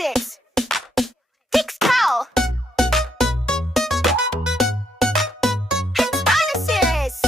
Classics! Tix Cow! Series!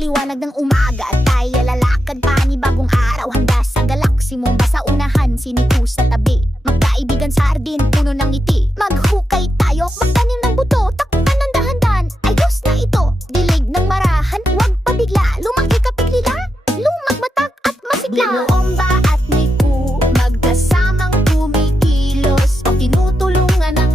Liwanag ng umaga at tayo lalakad Panibagong araw handa sa galaksi mo Sa unahan, siniku sa tabi Magkaibigan sardin, puno ng ngiti Maghukay tayo, magtanim ng buto Takpan ng dahan-dahan, ayos na ito Dilig ng marahan, huwag pabigla Lumaki ka piglila, at masigla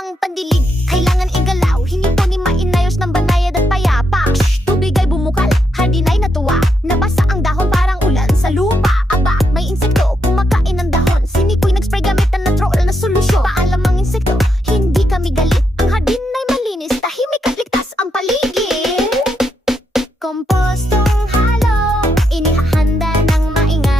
ang pandilig Kailangan igalaw Hinipon ni mainayos ng banayad at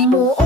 mo